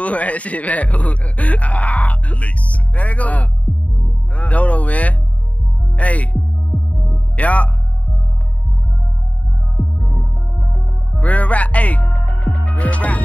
Ooh, that shit, man. Ooh. Ah. Lacing. There you go. Uh, Uh, Dough Dough, man. Hey. Yeah. Real rap, hey. real rap.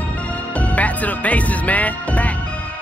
Back to the basics, man. Back.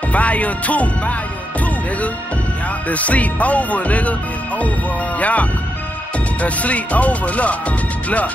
Volume 2. Volume two. Nigga. Yeah. The sleep over, nigga. It's over. Yeah. The sleep over. Look. Look.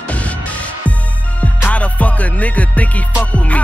How the fuck a nigga think he fuck with me?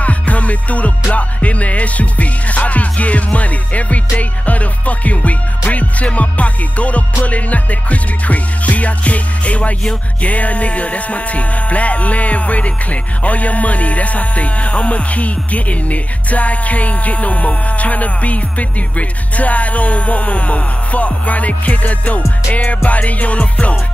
Coming through the block in the SUV. I be getting money every day of the fucking week. Reach in my pocket, go to pullin' out that Krispy Kreme. B-I-K, A-Y-M, yeah nigga, that's my team. Black land, rated clean. All your money, that's our thing. I'ma keep getting it till I can't get no more. Tryna be 50 rich till I don't want no more. Fuck round and kick a dope. Everybody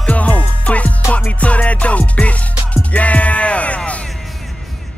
fuck a hoe. Bitch, point me to that dope, bitch. Yeah.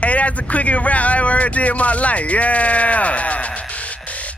Hey, that's the quickest rap I ever heard in my life. Yeah.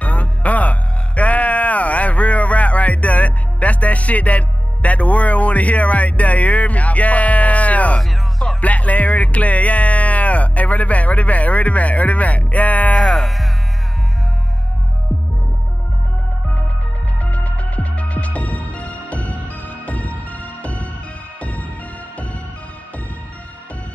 Huh? Uh, yeah, that's real rap right there. That- That's that shit that that the world wanna hear right there. You hear me? Yeah, fuck that shit. Yeah. Black land ready clear. Yeah. Hey, run it back, run it back, run it back, run it back.